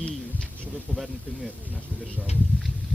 надією, що ви повернете мир в нашу державу.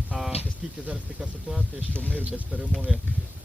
А оскільки зараз така ситуація, що мир без перемоги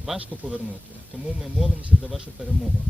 важко повернути, тому ми молимося за вашу перемогу.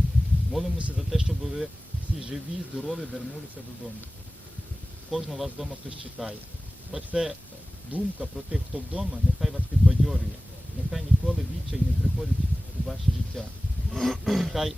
Молимося за те, щоб ви всі живі, здорові вернулися додому. Кожного вас вдома хтось чекає. Оце думка про тих, хто вдома, нехай вас підбадьорює. Нехай ніколи відчай не приходить у ваше життя. Нехай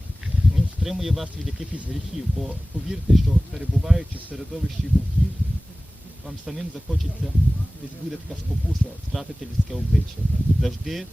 він стримує вас від якихось гріхів, бо повірте, що перебуваючи в середовищі вовків, вам самим захочеться, десь буде така спокуса втратити людське обличчя. Завжди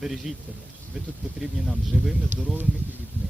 бережіть себе. Ви тут потрібні нам живими, здоровими і людьми.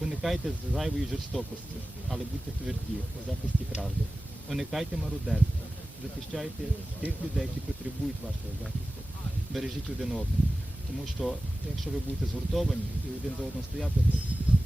Уникайте зайвої жорстокості, але будьте тверді у захисті правди. Уникайте мародерства, захищайте тих людей, які потребують вашого захисту. Бережіть один одного. Тому що якщо ви будете згуртовані і один за одного стояти,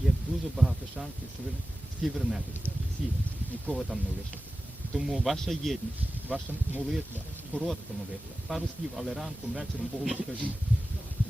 є дуже багато шансів, що ви всі вернетеся. Всі, нікого там не лишите. Тому ваша єдність, ваша молитва, коротка молитва, пару слів, але ранком, вечором Богу скажіть,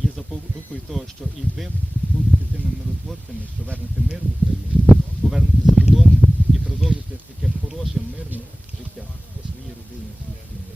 є запорукою того, що і ви будете тими миротворцями, що вернете мир в Україну, повернетеся додому і продовжите таке хороше, мирне життя у своїй родині, у своїй сім'ї.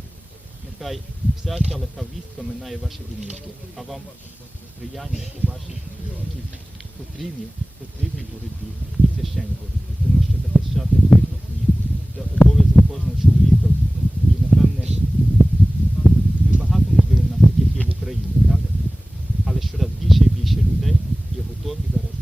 Нехай всяка легка вістка минає ваші домівки, а вам сприяння у вашій потрібній, потрібній боротьбі і священній боротьбі, тому що захищати ближніх своїх це обов'язок кожного чоловіка. І напевне, небагато можливо в нас таких є в Україні, правда? Але щораз більше і більше людей є готові зараз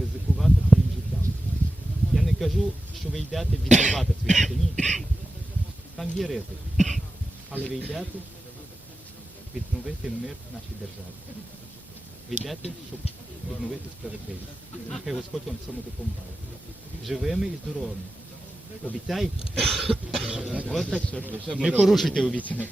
ризикувати своїм життям. Я не кажу, що ви йдете віддавати своє життя. Ні. Там є ризик. Але ви йдете відновити мир в нашій державі. Ви йдете, щоб відновити справедливість. Нехай Господь вам цьому допомагає. Живими і здоровими. Обіцяєте? Ось так що. Не порушуйте обіцянок.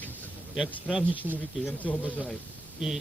Як справжні чоловіки, я вам цього бажаю. І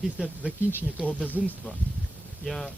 після закінчення того безумства я е,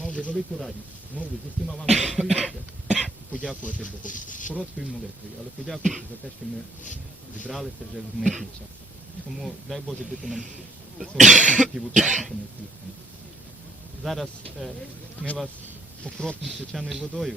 мав би велику радість знову зі всіма вами зустрітися, подякувати Богу. Короткою молитвою, але подякувати за те, що ми зібралися вже в мирний час. Тому дай Боже бути нам співучасниками свідками. Зараз е, ми вас покропимо свяченою водою,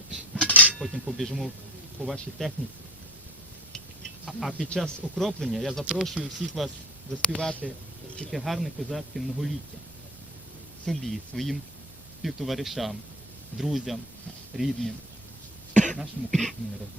потім побіжимо по вашій техніці. А, а під час окроплення я запрошую всіх вас заспівати таке гарне козацьке многоліття собі, своїм співтоваришам, друзям, рідним, нашому українському народу.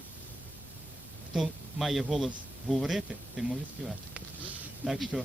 Хто має голос говорити, той може співати. Так що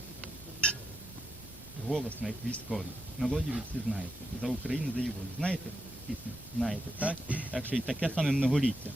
голосно, як військовий. Мелодію всі знаєте. За Україну, за волю. Знаєте пісню? Знаєте, так? Так що і таке саме многоліття.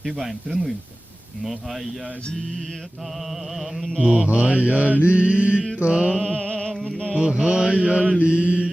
Співаємо, тренуємося. Многая літа, Многая літа, многая літа,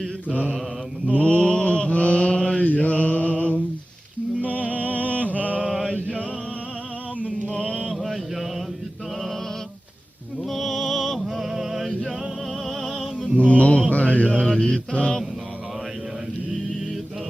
Многая літа. многая літа,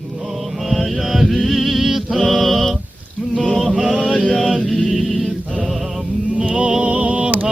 многая літа, многая літа, многая.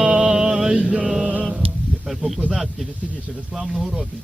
Тепер по-козацьки веселіше, ви славного роду.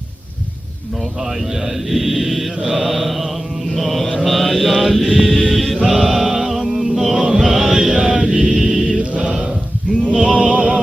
Многая літа, многая літа, многая літа, многая,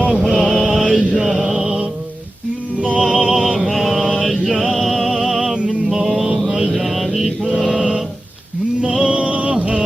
многая літа, многая,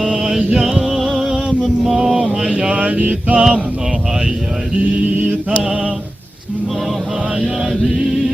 многая літа, многая літа, многая літа.